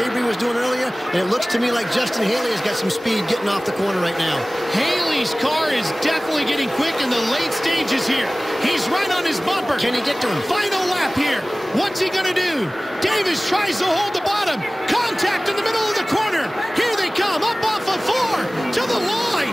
Cabrey was doing earlier, and it looks to me like Justin Haley has got some speed getting off the corner right now. Haley's car is definitely getting quick in the late stages here. He's right on his bumper. Can he get to him? Final lap here. What's he going to do? Davis tries to hold the bottom. Contact in the middle of the corner. Here they come, up off of four, to the line.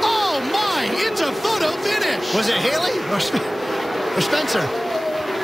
Oh, my, it's a photo finish. Was it Haley or, Sp- or Spencer?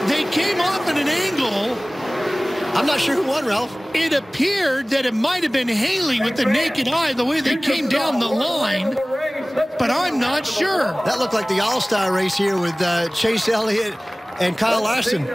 They came off at an angle. I'm not sure who won, Ralph. It appeared that it might have been Haley with the naked eye, the way they came down the line, but I'm not sure. That looked like the All-Star race here with uh, Chase Elliott and Kyle Larson.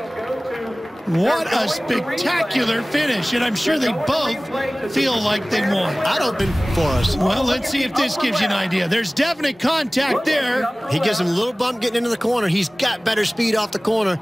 What a spectacular finish, and I'm sure they both feel like they won. I'd open for us. Well, let's see if this gives you an idea. There's definite contact there. He gives him a little bump getting into the corner. He's got better speed off the corner.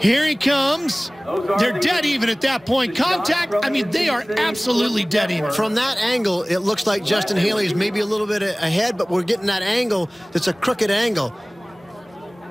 Here he comes. They're dead even at that point. Contact, I mean, they are absolutely dead even. From that angle, it looks like Justin Haley is maybe a little bit ahead, but we're getting that angle that's a crooked angle.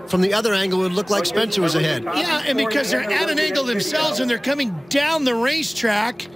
From the other angle, it would look like Spencer was ahead. Yeah, and because they're at an angle themselves and they're coming down the racetrack.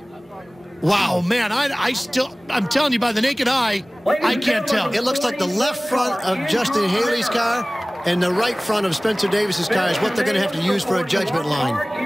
Wow, man, I, I still, I'm telling you by the naked eye, I can't tell. It looks like the left front of Justin Haley's car and the right front of Spencer Davis's car is what they're going to have to use for a judgment line.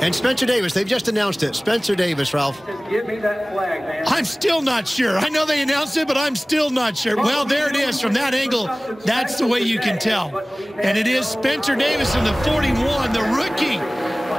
And Spencer Davis, they've just announced it. Spencer Davis, Ralph. Give me that flag, man. I'm still not sure. I know they announced it, but I'm still not sure. Well, there it is. From that angle, that's the way you can tell. And it is Spencer Davis in the 41, the rookie,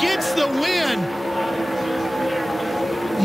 gets the win.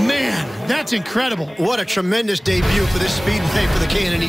Man, that's incredible. What a tremendous debut for this speedway for the K&N